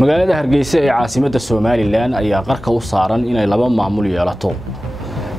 magaalada hargeysa ee caasimadda somalilan ayaa qarka u saaran inay laba maamul yeelato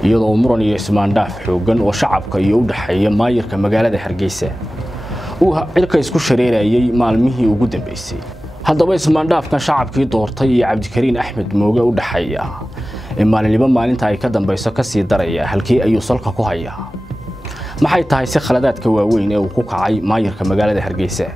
iyadoo muran iyo ismaandhaaf xooggan oo shacabka iyo u dhexeeya maayirka magaalada hargeysa. Uu cirka isku shareerayay maalmihii ugu dambeysay. Haddaba ismaandhaafkan shacabkii doortay iyo cabdikariin axmed mooge u dhexeeya ee maalinliba maalinta ay ka dambayso ka sii daraya halkii ayuu salka ku hayaa. Maxay tahay si khaladaadka waaweyn ee uu ku kacay maayirka magaalada hargeysa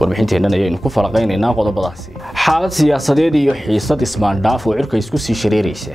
warbixinteennan ayaynu ku falaqaynaynaa qodobadaasi xaalad siyaasadeed iyo xiisad ismaandhaaf oo cirka isku sii shareeraysa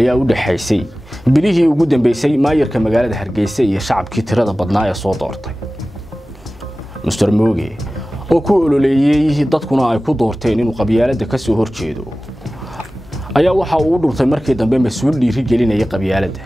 ayaa u dhexaysay bilihii ugu dambeysay maayirka magaalada hargeysa iyo shacabkii tirada badnaa ee soo doortay. Muster mooge oo ku ololeeyey dadkuna ay ku doorteen inuu qabyaaladda ka soo horjeedo ayaa waxa uu u dhurtay markii dambe mas'uul dhiiri gelinaya qabyaaladda.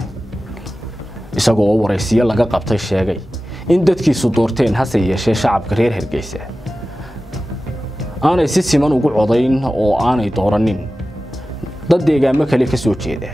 Isagoo oo waraysiyo laga qabtay sheegay in dadkiisu doorteen hase yeeshee shacabka reer hargeysa aanay si siman ugu codayn oo aanay dooranin. Dad deegaamo kale ka soo jeeda.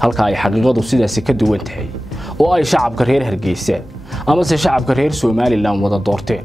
Halka ay xaqiiqadu sidaasi ka duwan tahay oo ay shacabka reer hargeysa amase shacabka reer somalilan wada doorteen.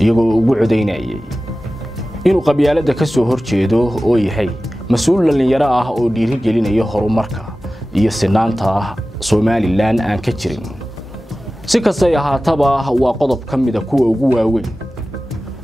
Iyagoo ugu codaynayay inuu qabyaaladda ka soo horjeedo oo yahay mas'uul dhallinyaro ah oo dhiiri gelinaya horumarka iyo sinaanta somalilan aan ka jirin. Si kastay ahaataba waa qodob ka mida kuwa ugu waaweyn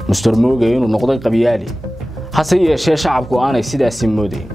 muster mooge inuu noqday qabyaali hase yeeshee shacabku aanay sidaasi moodayn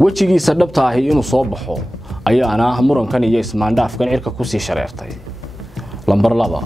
wejigiisa dhabta ahi inuu soo baxo ayaana murankan iyo ismaandhaafkan cirka ku sii shareertay. Lambar laba.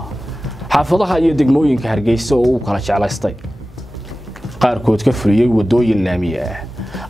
Xaafadaha iyo degmooyinka hargeysa oo uu kala jeclaystay. Qaarkood ka fuliyey waddooyin laamiya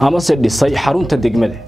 ah amase dhisay xarunta degmada.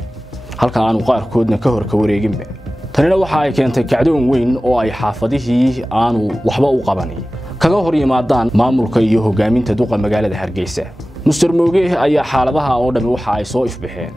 Halka aanu qaarkoodna ka hor ka wareeginba. Tanina waxa ay keentay kacdoon weyn oo ay xaafadihii aanu waxba u qabanin kaga hor yimaadaan maamulka iyo hogaaminta duqa magaalada hargeysa. Muster mooge ayaa xaaladaha oo dhammi waxa ay soo ifbixeen.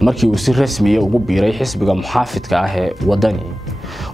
Markii uu si rasmiya ugu biiray xisbiga muxaafidka ah ee waddani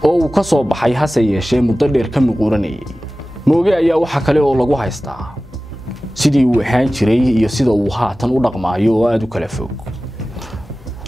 oo uu ka soo baxay hase yeeshee muddo dheer ka muquuranayay. Mooge ayaa waxa kale oo lagu haystaa. Sidii uu ahaan jiray iyo sida uu haatan u dhaqmaayo oo aada u kala fog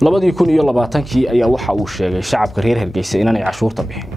labadii kun iyo labaatankii ayaa waxa uu sheegay shacabka reer hargeysa inaanay cashuurta bixin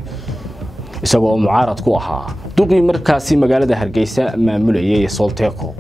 isagoo mucaarad ku ahaa. Duqii markaasi magaalada hargeysa maamulayay ee solteco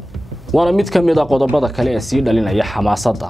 waana mid ka mid a qodobada kale ee sii dhalinaya xamaasadda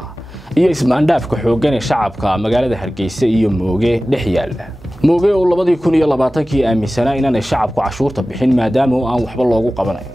iyo ismaandhaafka xooggan ee shacabka magaalada hargeysa iyo mooge dhex yaalla mooge oo labadii kun iyo labaatankii aaminsanaa inaanay shacabku cashuurta bixin maadaama aan waxba loogu qabanayn.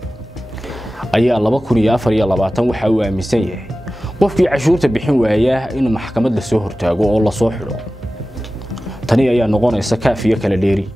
Ayaa laba kun iyo afar iyo labaatan waxa uu aaminsan yahay qofkii cashuurta bixin waaya in maxkamad la soo hortaago oo la soo xidho. Tani ayaa noqonaysa kaafiyo kala dheeri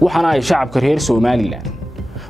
waxaana ay shacabka reer somalilan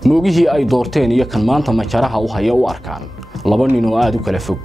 moogihii ay doorteen iyo kan maanta majaraha u haya u arkaan laba nin oo aada u kala fog.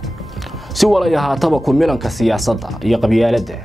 Si walay ahaataba ku siyaasadda iyo qabyaaladda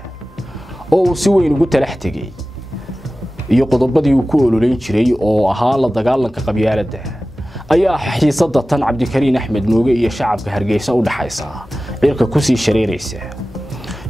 oo uu si weyn ugu talax tegey iyo qodobadii uu ku ololeyn jiray oo ahaa la dagaalanka qabyaaladda ayaa xiisadda tan cabdikariin axmed mooge iyo shacabka hargeysa u dhaxaysa cirka ku sii shareeraysa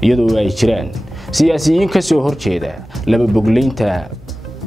iyadoo ay jiraan siyaasiyiin ka soo horjeeda laba boglaynta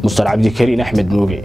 muster cabdikariin axmed mooge.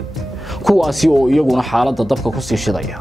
Kuwaasi oo iyaguna xaaladda dabka ku sii shidaya.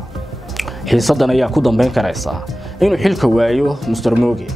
Xiisaddan ayaa ku dambayn karaysa inuu xilka waayo muster mooge.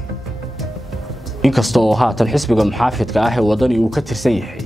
Inkasta oo haatan xisbiga muxaafidka ah ee waddani uu ka tirsan yahay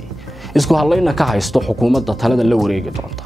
isku hadlayna ka haysto xukuumadda talada la wareegi doonta.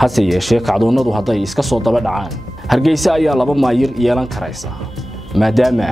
Hase yeeshee kacdoonnadu hadday iska soo daba dhacaan hargeysa ayaa laba maayir yeelan karaysa. Maadaama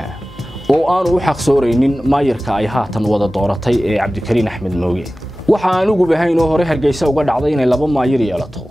oo aanu u xaqsooraynin maayirka ay haatan wada dooratay ee cabdikariin axmed mooge waxa aan ugu bahayn oo hore hargeysa uga dhacday inay laba maayir yeelato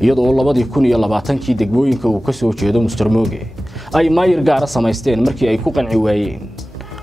iyadoo labadii kun iyo labaatankii degmooyinka uu ka soo jeedo muster mooge ay maayir gaara samaysteen markii ay ku qanci waayeen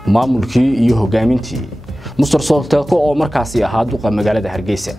maamulkii iyo hogaamintii. Muster solteeko oo markaasi ahaa duqa magaalada hargeysa